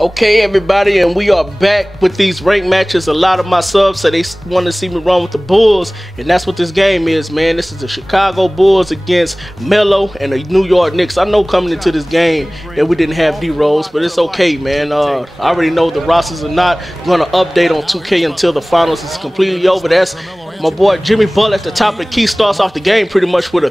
Okay, everybody, and we are back with these ranked matches. A lot of my subs say they want to see me run with the Bulls, and that's what this game is, man. This is the Chicago Bulls against Melo and the New York Knicks. I know coming into this game that we didn't have D Rose, but it's okay, man. Uh, I already know the rosters are not going to update on 2K until the finals is completely over. That's my boy Jimmy Butler at the top of the key starts off the game pretty much with a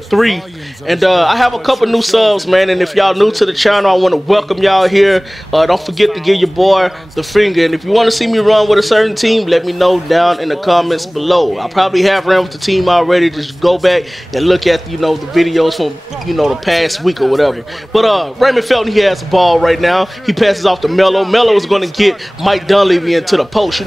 three. And uh, I have a couple new subs, man. And if y'all new to the channel, I want to welcome y'all here. Uh, don't forget to give your boy the finger. And if you want to see me run with a certain team, let me know down in the comments below. I probably have ran with the team already. Just go back and look at you know the videos from you know the past week or whatever. But uh, Raymond Felton he has the ball right now. He passes off to Melo. Melo is going to get Mike Dunleavy into the post. You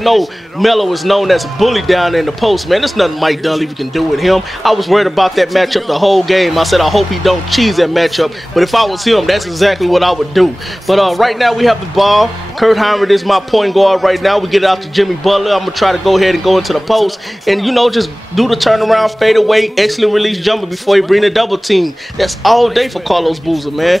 know Melo is known as a bully down in the post, man. Nothing Mike Dunleavy can do with him. I was worried about that matchup the whole game. I said I hope he don't cheese that matchup. But if I was him, that's exactly what I would do. But uh, right now we have the ball. Kurt Hinrich is my point guard right now. We get it out to Jimmy Butler. I'm gonna try to go ahead and go into the post and you know just do the turnaround, fade away, excellent release jumper before he bring the double team. That's all day for Carlos Boozer, man.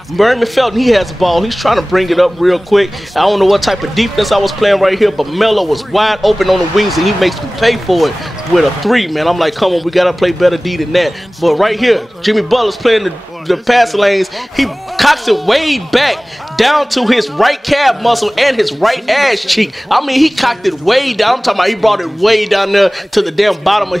Raymond Felton, he has the ball. He's trying to bring it up real quick. I don't know what type of defense I was playing right here, but Melo was wide open on the wings and he makes me pay for it with a three, man. I'm like, come on, we gotta play better D than that. But right here, Jimmy Butler's playing the, the pass lanes. He cocks it way back down to his right calf muscle and his right ass cheek. I mean, he cocked it way down. I'm talking about he brought it way down there to the damn bottom of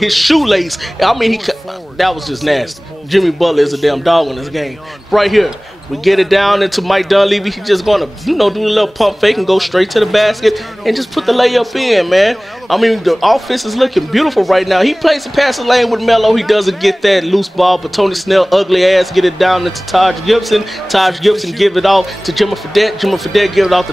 his shoelace. I mean, he that was just nasty. Jimmy Butler is a damn dog in this game. Right here, we get it down into Mike Dunleavy. He's just gonna, you know, do a little pump fake and go straight to the basket and just put the layup in, man. I mean, the offense is looking beautiful right now. He plays the passing lane with Melo. He doesn't get that loose ball, but Tony Snell, ugly ass, get it down into Taj Gibson. Taj Gibson give it off to Jimmer Fredette. Jimmer Fredette give it off to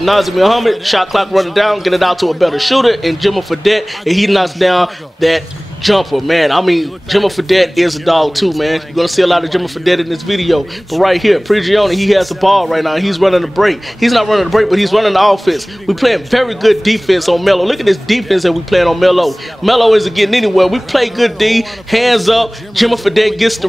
Nazr Mohammed. Shot clock running down, get it out to a better shooter, and Jimmer Fredette, and he knocks down that jumper, man. I mean, Jimmer Fredette is a dog too, man. You're gonna see a lot of Jimmer Fredette in this video. But right here, Prigioni, he has the ball right now. He's running the break. He's not running the break, but he's running the offense. We playing very good defense on Melo. Look at this defense that we playing on Melo. Melo isn't getting anywhere. We play good D, hands up. Jimmer Fredette gets the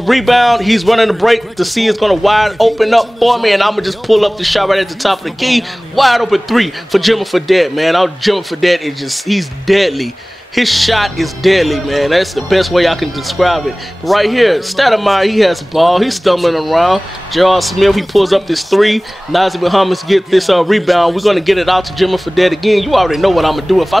rebound. He's running the break The see is gonna wide open up for me, and I'm gonna just pull up the shot right at the top of the key. Wide open three for Jimmer Fredette, man. Our Jimmer Fredette is just he's deadly. His shot is deadly, man. That's the best way I can describe it. But right here, Stoudemire, he has the ball. He's stumbling around. J.R. Smith, he pulls up this three. Nazr Mohammed get this uh, rebound. We're going to get it out to Jimmer Fredette again. You already know what I'm going to do. If I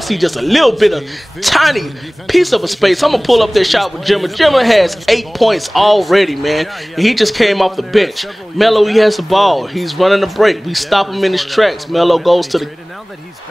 see just a little bit of tiny piece of a space, I'm going to pull up that shot with Jimmy. Jimmy has eight points already, man. And he just came off the bench. Melo, he has the ball. He's running the break. We stop him in his tracks. Melo goes to the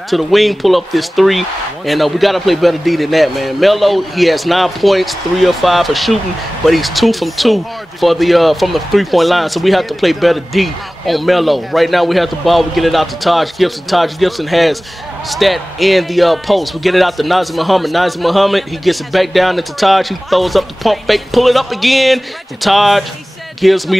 to the wing, pull up this three, and uh, we got to play better D than that, man. Melo, he has nine points, three or five for shooting, but he's two from two for the uh, from the three-point line. So we have to play better D on Melo. Right now, we have the ball. We get it out to Taj Gibson. Taj Gibson has stat in the uh, post. We get it out to Nazr Mohammed. Nazr Mohammed, he gets it back down into Taj. He throws up the pump fake, pull it up again, and Taj gives me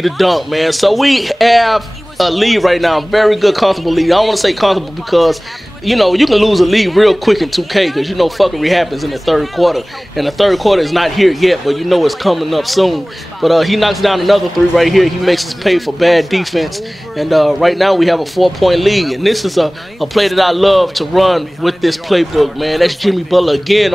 the dunk, man. So we have a lead right now, very good, comfortable lead. I don't want to say comfortable because you know, you can lose a lead real quick in 2K because you know fuckery happens in the third quarter. And the third quarter is not here yet, but you know it's coming up soon. But uh, he knocks down another three right here. He makes us pay for bad defense. And uh, right now we have a four-point lead. And this is a, a play that I love to run with this playbook, man. That's Jimmy Butler again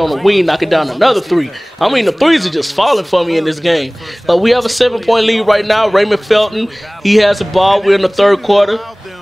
on the wing, knocking down another three. I mean, the threes are just falling for me in this game. But we have a seven-point lead right now. Raymond Felton, he has the ball. We're in the third quarter.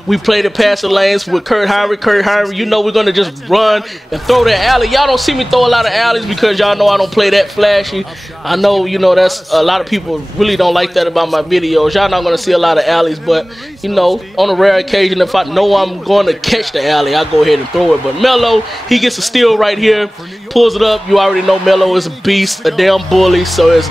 We play the passing lanes with Kurt Hinrich. Kurt Hinrich, you know we're going to just run and throw that alley. Y'all don't see me throw a lot of alleys because y'all know I don't play that flashy. I know, you know, that's a lot of people really don't like that about my videos. Y'all not going to see a lot of alleys, but, you know, on a rare occasion, if I know I'm going to catch the alley, I go ahead and throw it. But Melo, he gets a steal right here, pulls it up. You already know Melo is a beast, a damn bully, so there's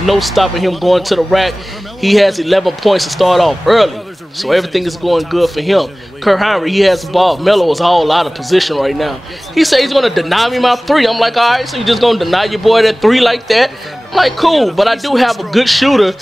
no stopping him going to the rack. He has 11 points to start off early, so everything is going good for him. Kurt Hinrich, he has the ball. Melo is all out of position right now. He said he's going to deny me my three. I'm like, all right, so you're just going to deny your boy that three like that? I'm like, cool, but I do have a good shooter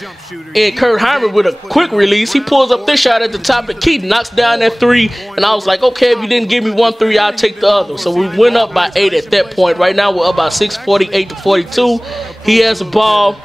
in Kurt Hinrich with a quick release. He pulls up this shot at the top of key, knocks down that three, and I was like, okay, if you didn't give me one three, I'll take the other. So we went up by eight at that point. Right now, we're up by 648 to 42. He has the ball.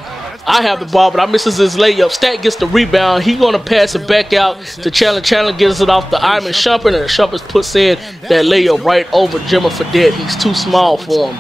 I have the ball, but I misses his layup. Stat gets the rebound. He gonna pass it back out to Chandler. Chandler gets it off the Iman Shumpert, and Shumpert puts in that layup right over Jimmer Fredette. He's too small for him.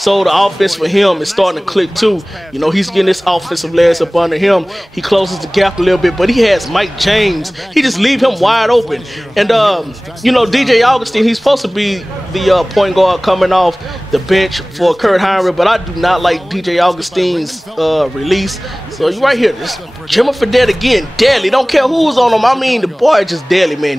So the offense for him is starting to click too. You know, he's getting this offensive legs up under him. He closes the gap a little bit, but he has Mike James. He just leave him wide open. And um, you know, DJ Augustine, he's supposed to be the uh, point guard coming off the bench for Kurt Hinrich, but I do not like DJ Augustine's uh, release. So you right here, this Jimmer Fredette again, deadly. Don't care who's on him. I mean, the boy just deadly, man,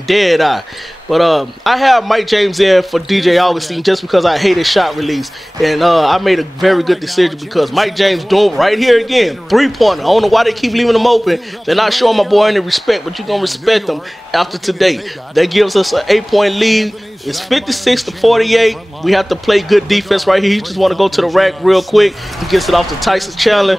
dead eye. But um, I have Mike James in for DJ Augustine just because I hate his shot release, and uh, I made a very good decision because Mike James doing right here again, three pointer. I don't know why they keep leaving him open. They're not showing my boy any respect, but you're gonna respect them after today. That gives us an eight point lead. It's 56 to 48. We have to play good defense right here. He just want to go to the rack real quick. He gets it off to Tyson Chandler.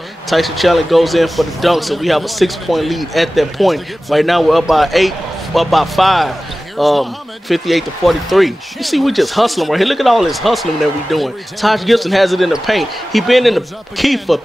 Tyson Chandler goes in for the dunk, so we have a six point lead at that point. Right now we're up by eight, up by five um, 58 to 43. You see, we just hustling right here. Look at all this hustling that we doing. Taj Gibson has it in the paint. He been in the key for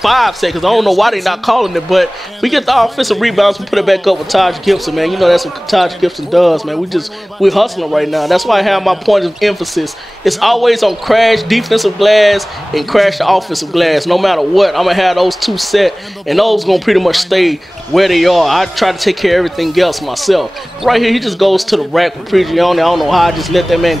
five seconds. I don't know why they not calling it, but we get the offensive rebounds. We put it back up with Taj Gibson, man. You know that's what Taj Gibson does, man. We just we're hustling right now. That's why I have my point of emphasis. It's always on crash defensive glass and crash offensive glass. No matter what, I'm gonna have those two set, and those gonna pretty much stay where they are. I try to take care of everything else myself. Right here, he just goes to the rack with Prigioni. I don't know how I just let that man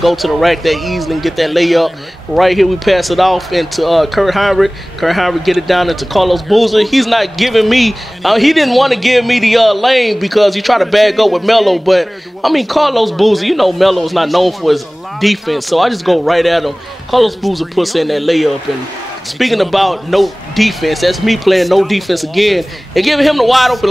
go to the rack that easily and get that layup. Right here, we pass it off into uh, Kurt Hinrich. Kurt Hinrich get it down into Carlos Boozer. He's not giving me. Uh, he didn't want to give me the uh, lane because he tried to bag up with Melo. But I mean, Carlos Boozer, you know, Melo is not known for his defense, so I just go right at him. Carlos Boozer puts in that layup and Speaking about no defense, that's me playing no defense again and giving him the wide open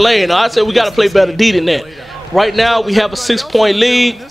lane. I said we got to play better D than that. Right now we have a six point lead.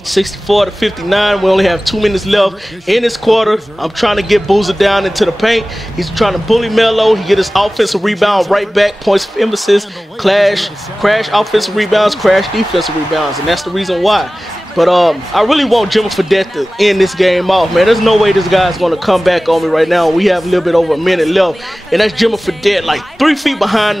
64 to 59. We only have two minutes left in this quarter. I'm trying to get Boozer down into the paint. He's trying to bully Melo. He get his offensive rebound right back. Points of emphasis. Clash, crash offensive rebounds, crash defensive rebounds. And that's the reason why. But um, I really want Jimmer Fredette to end this game off, man. There's no way this guy's going to come back on me right now. We have a little bit over a minute left. And that's Jimmer Fredette, like three feet behind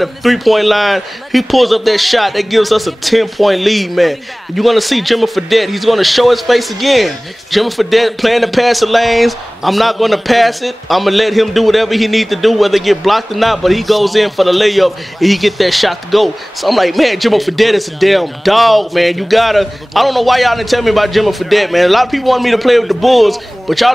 the three-point line. He pulls up that shot. That gives us a 10-point lead, man. You're going to see Jimmer Fredette. He's going to show his face again. Jimmer Fredette playing the passing lanes. I'm not going to pass it. I'm going to let him do whatever he needs to do, whether it get blocked or not. But he goes in for the layup, and he get that shot to go. So I'm like, man, Jimmer Fredette is a damn dog, man. You got to – I don't know why y'all tell me about Jimmer Fredette, man. A lot of people want me to play with the Bulls, but y'all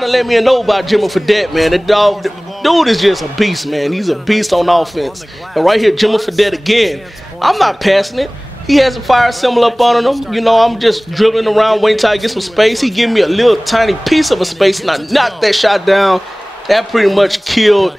didn't let me know about Jimmer Fredette, man. The dog, the dude is just a beast, man. He's a beast on offense. And right here, Jimmer Fredette again. I'm not passing it. He has a fire symbol up on him. You know, I'm just dribbling around, waiting till I get some space. He give me a little tiny piece of a space, and I knocked that shot down. That pretty much killed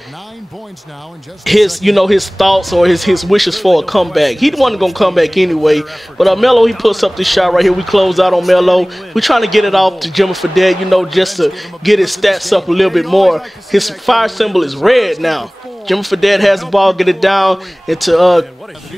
his, you know, his thoughts or his his wishes for a comeback. He wasn't gonna come back anyway. But uh, Melo, he puts up this shot right here. We close out on Melo. We're trying to get it off to Jimmer Fredette, you know, just to get his stats up a little bit more. His fire symbol is red now. Jimmer Fredette has the ball, get it down into uh,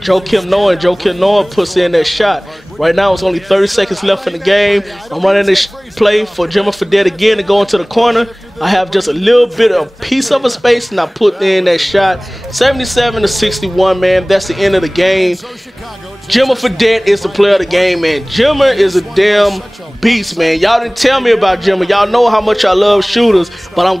Joakim Noah. And Joakim Noah puts in that shot. Right now, it's only 30 seconds left in the game. I'm running this play for Jimmer Fredette again to go into the corner. I have just a little bit of a piece of a space, and I put in that shot. 77 to 61, man. That's the end of the game. Jimmer Fredette is the player of the game, man. Jimmer is a damn beast, man. Y'all didn't tell me about Jimmer. Y'all know how much I love shooters, but I'm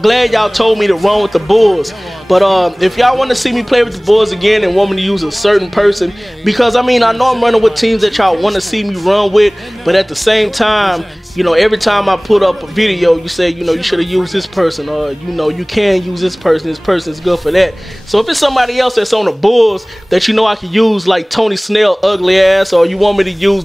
glad y'all told me to run with the Bulls. But uh, if y'all want to see me play with the Bulls again and want me to use a certain person, because I mean, I know I'm running with teams that y'all want to see me run with, but at the same time, you know, every time I put up a video, you say, you know, you should have used this person, or you know, you can use this person. This person is good for that. So if it's somebody else that's on the Bulls that you know I can use, like Tony Snell, ugly ass, or you want me to use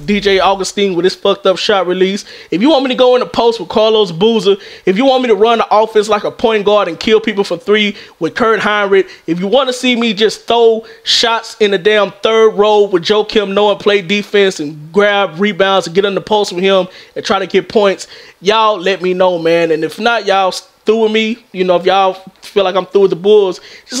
DJ Augustine with his fucked up shot release, if you want me to go in the post with Carlos Boozer, if you want me to run the offense like a point guard and kill people for three with Kurt Hinrich, if you want to see me just throw shots in the damn third row with Joakim Noah and play defense and grab rebounds and get in the post with him and try to get points, y'all let me know, man. And if not, y'all through with me. You know, if y'all feel like I'm through with the Bulls, just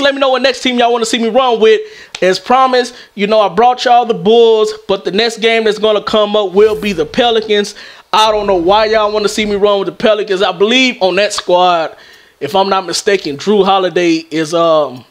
let me know what next team y'all want to see me run with. As promised, you know, I brought y'all the Bulls, but the next game that's going to come up will be the Pelicans. I don't know why y'all want to see me run with the Pelicans. I believe on that squad, if I'm not mistaken, Jrue Holiday is um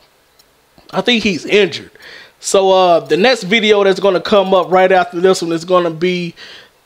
I think he's injured. So uh, the next video that's gonna come up right after this one is gonna be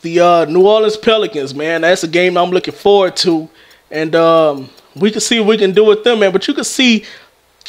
the uh, New Orleans Pelicans, man. That's a game I'm looking forward to, and um, we can see what we can do with them, man. But you can see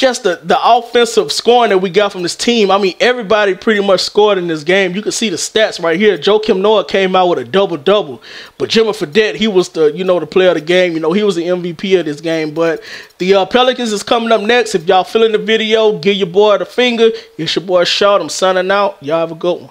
just the, the offensive scoring that we got from this team. I mean, everybody pretty much scored in this game. You can see the stats right here. Joakim Noah came out with a double double, but Jimmer Fredette, he was the you know the player of the game. You know, he was the MVP of this game. But the uh, Pelicans is coming up next. If y'all feeling the video, give your boy the finger. It's your boy Shawt. I'm signing out. Y'all have a good one.